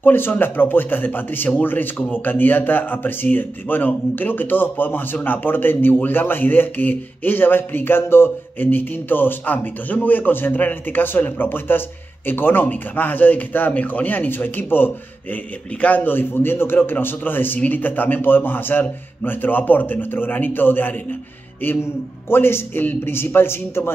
¿Cuáles son las propuestas de Patricia Bullrich como candidata a presidente? Bueno, creo que todos podemos hacer un aporte en divulgar las ideas que ella va explicando en distintos ámbitos. Yo me voy a concentrar en este caso en las propuestas económicas, más allá de que estaba Melconian y su equipo eh, explicando, difundiendo, creo que nosotros de civilitas también podemos hacer nuestro aporte, nuestro granito de arena. Em, ¿Cuál es el principal síntoma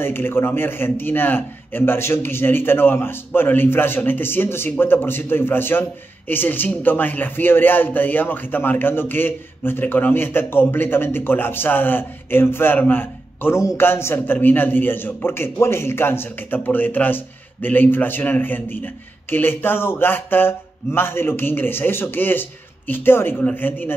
de que la economía argentina en versión kirchnerista no va más? Bueno, la inflación. Este 150% de inflación es el síntoma, es la fiebre alta, digamos, que está marcando que nuestra economía está completamente colapsada, enferma, con un cáncer terminal, diría yo. ¿Por qué? ¿Cuál es el cáncer que está por detrás de la inflación en Argentina? Que el Estado gasta más de lo que ingresa. ¿Eso qué es? Histórico en Argentina,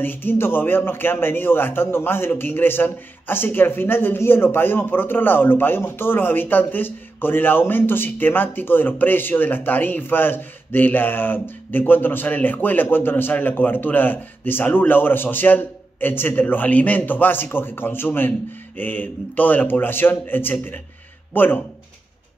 distintos gobiernos que han venido gastando más de lo que ingresan, hace que al final del día lo paguemos por otro lado, lo paguemos todos los habitantes con el aumento sistemático de los precios, de las tarifas, de, la, de cuánto nos sale la escuela, cuánto nos sale la cobertura de salud, la obra social, etcétera, los alimentos básicos que consumen eh, toda la población, etcétera. Bueno,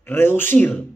reducir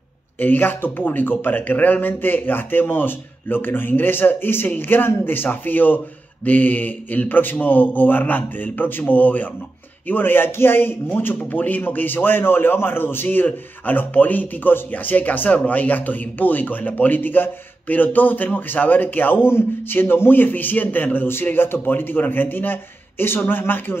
el gasto público para que realmente gastemos lo que nos ingresa es el gran desafío del próximo gobernante, del próximo gobierno. Y bueno, y aquí hay mucho populismo que dice, bueno, le vamos a reducir a los políticos, y así hay que hacerlo, hay gastos impúdicos en la política, pero todos tenemos que saber que aún siendo muy eficientes en reducir el gasto político en Argentina, eso no es más que un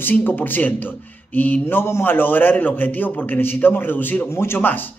5%, y no vamos a lograr el objetivo porque necesitamos reducir mucho más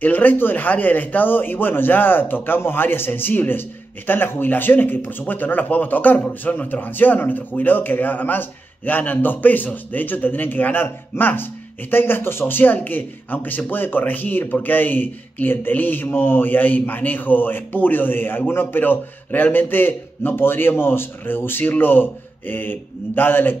el resto de las áreas del Estado, y bueno, ya tocamos áreas sensibles. Están las jubilaciones, que por supuesto no las podemos tocar porque son nuestros ancianos, nuestros jubilados, que además ganan dos pesos. De hecho, tendrían que ganar más. Está el gasto social, que aunque se puede corregir porque hay clientelismo y hay manejo espurio de algunos, pero realmente no podríamos reducirlo eh, dada la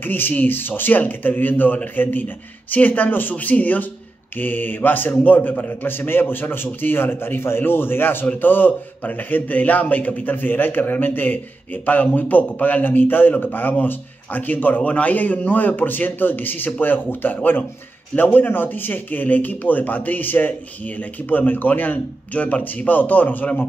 crisis social que está viviendo la Argentina. Sí están los subsidios, que va a ser un golpe para la clase media porque son los subsidios a la tarifa de luz, de gas, sobre todo para la gente del AMBA y Capital Federal que realmente eh, pagan muy poco, pagan la mitad de lo que pagamos aquí en Córdoba. Bueno, ahí hay un 9% de que sí se puede ajustar. Bueno, la buena noticia es que el equipo de Patricia y el equipo de Melconian, yo he participado, todos nosotros hemos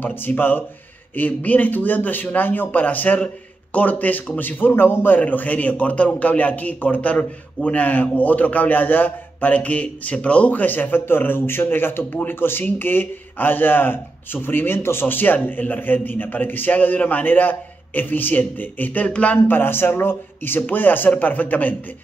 participado, eh, viene estudiando hace un año para hacer cortes como si fuera una bomba de relojería, cortar un cable aquí, cortar una, otro cable allá, para que se produzca ese efecto de reducción del gasto público sin que haya sufrimiento social en la Argentina, para que se haga de una manera eficiente. Está el plan para hacerlo y se puede hacer perfectamente.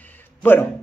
Bueno,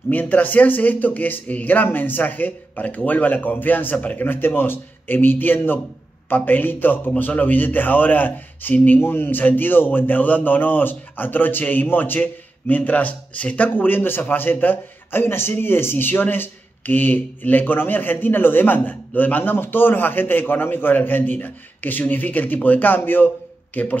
mientras se hace esto, que es el gran mensaje, para que vuelva la confianza, para que no estemos emitiendo papelitos como son los billetes ahora sin ningún sentido o endeudándonos a troche y moche, mientras se está cubriendo esa faceta, hay una serie de decisiones que la economía argentina lo demanda. Lo demandamos todos los agentes económicos de la Argentina. Que se unifique el tipo de cambio, que por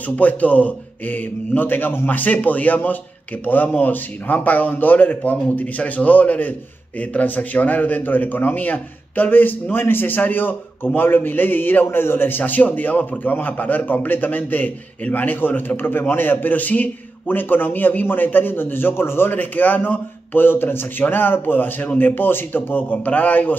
supuesto eh, no tengamos más cepo, digamos, que podamos, si nos han pagado en dólares, podamos utilizar esos dólares, eh, transaccionar dentro de la economía. Tal vez no es necesario, como hablo en mi ley, ir a una dolarización, digamos, porque vamos a perder completamente el manejo de nuestra propia moneda, pero sí una economía bimonetaria en donde yo con los dólares que gano puedo transaccionar, puedo hacer un depósito, puedo comprar algo, o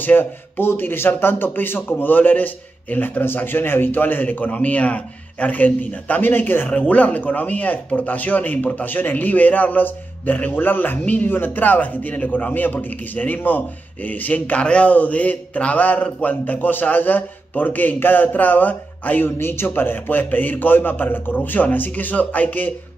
sea, puedo utilizar tanto pesos como dólares en las transacciones habituales de la economía argentina. También hay que desregular la economía, exportaciones, importaciones, liberarlas, desregular las mil y una trabas que tiene la economía, porque el kirchnerismo eh, se ha encargado de trabar cuanta cosa haya, porque en cada traba hay un nicho para después pedir coima para la corrupción. Así que eso hay que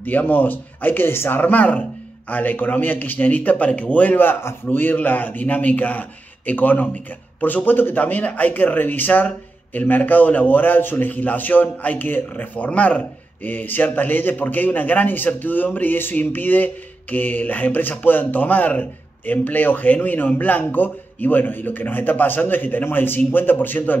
digamos, hay que desarmar a la economía kirchnerista para que vuelva a fluir la dinámica económica. Por supuesto que también hay que revisar el mercado laboral, su legislación, hay que reformar eh, ciertas leyes porque hay una gran incertidumbre y eso impide que las empresas puedan tomar empleo genuino en blanco y bueno, y lo que nos está pasando es que tenemos el 50% del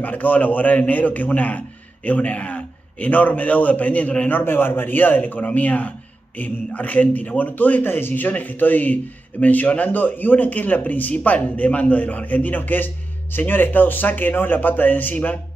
mercado laboral en negro, que es una, es una enorme deuda pendiente, una enorme barbaridad de la economía en Argentina. Bueno, todas estas decisiones que estoy mencionando y una que es la principal demanda de los argentinos, que es, señor Estado, sáquenos la pata de encima.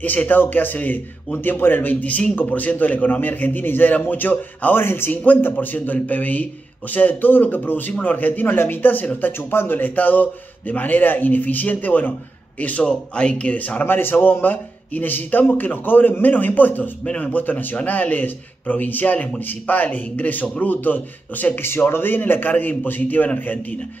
Ese Estado que hace un tiempo era el 25% de la economía argentina y ya era mucho, ahora es el 50% del PBI. O sea, de todo lo que producimos los argentinos, la mitad se lo está chupando el Estado de manera ineficiente. Bueno, eso hay que desarmar esa bomba y necesitamos que nos cobren menos impuestos, menos impuestos nacionales, provinciales, municipales, ingresos brutos, o sea, que se ordene la carga impositiva en Argentina.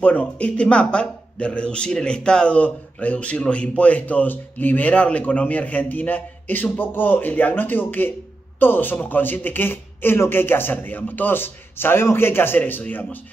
Bueno, este mapa de reducir el Estado, reducir los impuestos, liberar la economía argentina, es un poco el diagnóstico que todos somos conscientes que es, lo que hay que hacer, digamos. Todos sabemos que hay que hacer eso, digamos.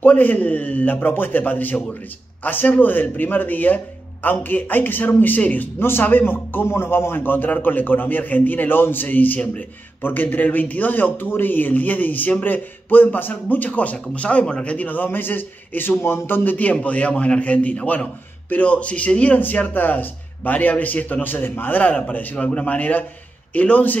¿Cuál es la propuesta de Patricia Bullrich? Hacerlo desde el primer día aunque hay que ser muy serios, no sabemos cómo nos vamos a encontrar con la economía argentina el 11 de diciembre, porque entre el 22 de octubre y el 10 de diciembre pueden pasar muchas cosas. Como sabemos, en Argentina dos meses es un montón de tiempo, digamos, en Argentina. Bueno, pero si se dieran ciertas variables y esto no se desmadrara, para decirlo de alguna manera, el 11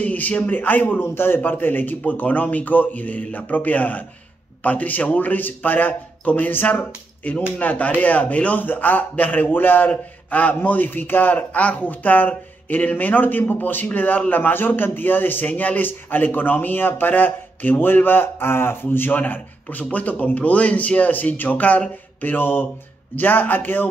de diciembre hay voluntad de parte del equipo económico y de la propia Patricia Bullrich para comenzar en una tarea veloz a desregular, a modificar, a ajustar, en el menor tiempo posible dar la mayor cantidad de señales a la economía para que vuelva a funcionar. Por supuesto con prudencia, sin chocar, pero ya ha quedado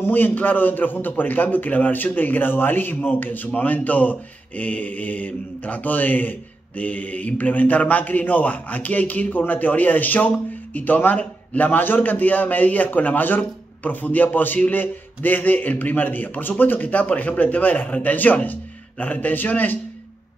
muy en claro dentro de Juntos por el Cambio que la versión del gradualismo que en su momento eh, eh, trató de, de implementar Macri no va. Aquí hay que ir con una teoría de shock y tomar la mayor cantidad de medidas con la mayor profundidad posible desde el primer día. Por supuesto que está, por ejemplo, el tema de las retenciones. Las retenciones,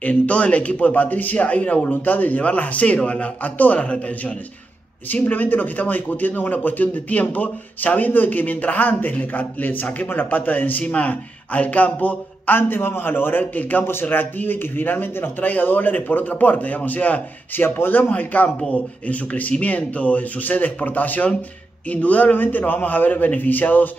en todo el equipo de Patricia hay una voluntad de llevarlas a cero, a, todas las retenciones. Simplemente lo que estamos discutiendo es una cuestión de tiempo, sabiendo de que mientras antes le, le saquemos la pata de encima al campo, antes vamos a lograr que el campo se reactive y que finalmente nos traiga dólares por otra puerta. Digamos. O sea, si apoyamos al campo en su crecimiento, en su sed de exportación, indudablemente nos vamos a ver beneficiados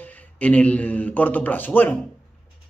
en el corto plazo. Bueno,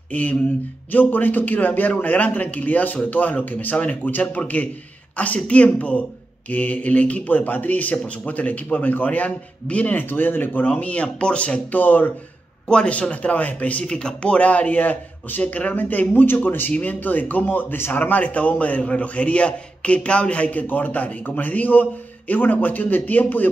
em, yo con esto quiero enviar una gran tranquilidad sobre todos los que me saben escuchar porque hace tiempo que el equipo de Patricia, por supuesto el equipo de Melconian, vienen estudiando la economía por sector, cuáles son las trabas específicas por área, o sea que realmente hay mucho conocimiento de cómo desarmar esta bomba de relojería, qué cables hay que cortar. Y como les digo, es una cuestión de tiempo y de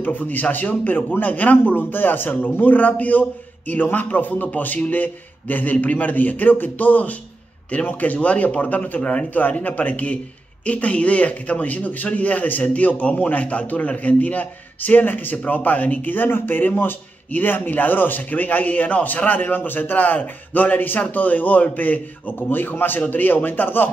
profundización, pero con una gran voluntad de hacerlo muy rápido y lo más profundo posible desde el primer día. Creo que todos tenemos que ayudar y aportar nuestro granito de arena para que estas ideas que estamos diciendo, que son ideas de sentido común a esta altura en la Argentina, sean las que se propagan y que ya no esperemos ideas milagrosas, que venga alguien y diga, no, cerrar el Banco Central, dolarizar todo de golpe, o como dijo más el otro día, aumentar dos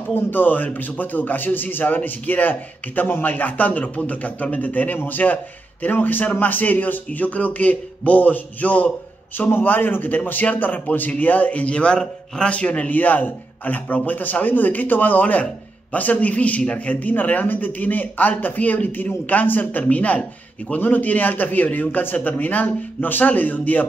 puntos el presupuesto de educación sin saber ni siquiera que estamos malgastando los puntos que actualmente tenemos. O sea, tenemos que ser más serios y yo creo que vos, yo, somos varios los que tenemos cierta responsabilidad en llevar racionalidad a las propuestas, sabiendo de que esto va a doler Va a ser difícil. Argentina realmente tiene alta fiebre y tiene un cáncer terminal. Y cuando uno tiene alta fiebre y un cáncer terminal, no sale de un día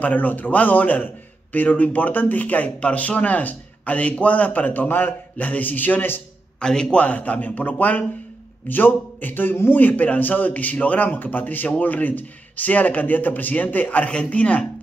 para el otro. Va a doler. Pero lo importante es que hay personas adecuadas para tomar las decisiones adecuadas también. Por lo cual, yo estoy muy esperanzado de que si logramos que Patricia Bullrich sea la candidata a presidente, Argentina